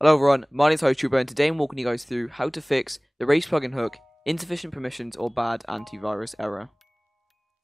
Hello everyone, my name is HoTuber and today I'm walking you guys through how to fix the Rage plugin hook, insufficient permissions or bad antivirus error.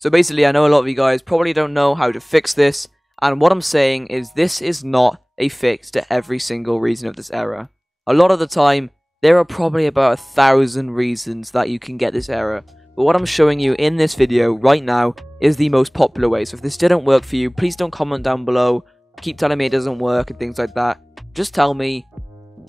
So basically I know a lot of you guys probably don't know how to fix this and what I'm saying is this is not a fix to every single reason of this error. A lot of the time there are probably about a thousand reasons that you can get this error but what I'm showing you in this video right now is the most popular way so if this didn't work for you please don't comment down below keep telling me it doesn't work and things like that just tell me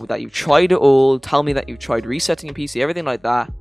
that you've tried it all, tell me that you've tried resetting your PC, everything like that.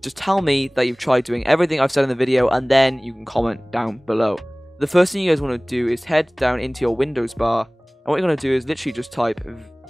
Just tell me that you've tried doing everything I've said in the video, and then you can comment down below. The first thing you guys want to do is head down into your Windows bar, and what you're going to do is literally just type,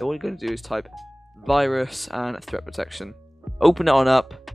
all you're going to do is type virus and threat protection. Open it on up,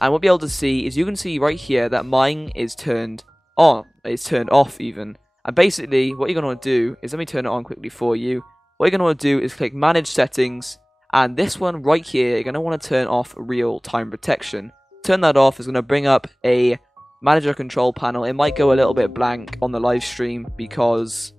and what you'll be able to see is you can see right here that mine is turned on, it's turned off even. And basically, what you're going to want to do is, let me turn it on quickly for you. What you're going to want to do is click Manage Settings, and this one right here, you're going to want to turn off real-time protection. Turn that off is going to bring up a manager control panel. It might go a little bit blank on the live stream because,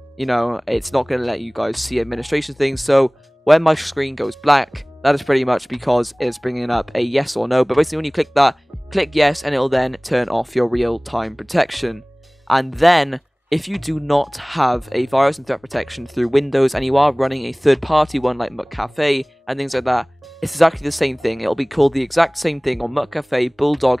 you know, it's not going to let you guys see administration things. So when my screen goes black, that is pretty much because it's bringing up a yes or no. But basically when you click that, click yes and it'll then turn off your real-time protection. And then if you do not have a virus and threat protection through Windows and you are running a third-party one like McAfee and things like that, it's exactly the same thing. It'll be called the exact same thing on McAfee, Bulldog,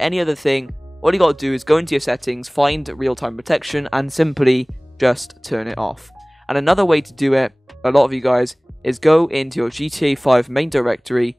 any other thing. All you gotta do is go into your settings, find real-time protection, and simply just turn it off. And another way to do it, a lot of you guys, is go into your GTA 5 main directory,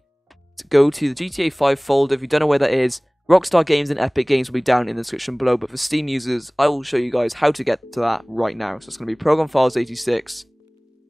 go to the GTA 5 folder, if you don't know where that is, Rockstar Games and Epic Games will be down in the description below, but for Steam users, I will show you guys how to get to that right now. So it's going to be Program Files 86,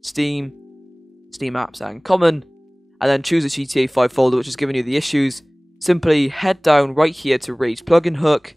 Steam, Steam Apps, and Common, and then choose a GTA 5 folder, which is giving you the issues. Simply head down right here to Rage Plugin Hook,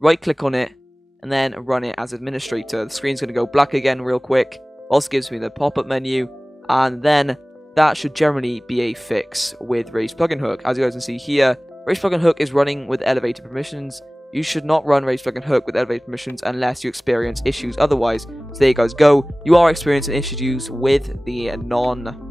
right click on it, and then run it as administrator. The screen's going to go black again real quick. Also gives me the pop-up menu, and then that should generally be a fix with Rage Plugin Hook. As you guys can see here, Rage Plugin Hook is running with elevated permissions. You should not run Rage Plugin Hook with elevated permissions unless you experience issues otherwise. So there you guys go. You are experiencing issues with the non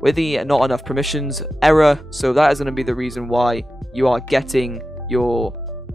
with the not enough permissions error. So that is going to be the reason why you are getting your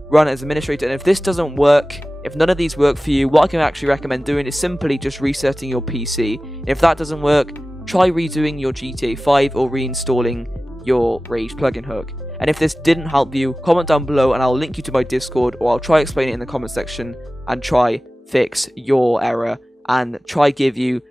run as administrator. And if this doesn't work, if none of these work for you, what I can actually recommend doing is simply just resetting your PC. If that doesn't work, try redoing your GTA 5 or reinstalling your Rage plugin hook. And if this didn't help you, comment down below and I'll link you to my Discord or I'll try explain it in the comment section and try fix your error and try give you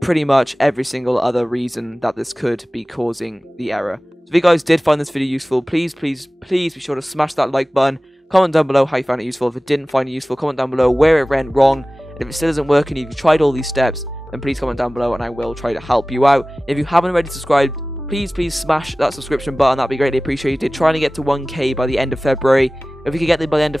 pretty much every single other reason that this could be causing the error. So if you guys did find this video useful, please, please, please be sure to smash that like button. Comment down below how you found it useful. If it didn't find it useful, comment down below where it went wrong. And if it still isn't working, if you've tried all these steps, then please comment down below and I will try to help you out. If you haven't already subscribed, please, please smash that subscription button. That'd be greatly appreciated. Trying to get to 1k by the end of February. If we could get there by the end of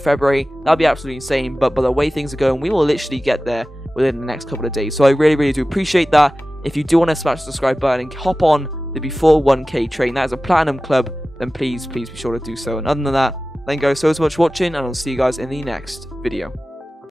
February, that'd be absolutely insane. But by the way things are going, we will literally get there within the next couple of days. So I really, really do appreciate that. If you do want to smash the subscribe button and hop on the before 1k train, that is a platinum club, then please, please be sure to do so. And other than that, thank you guys so, so much for watching, and I'll see you guys in the next video.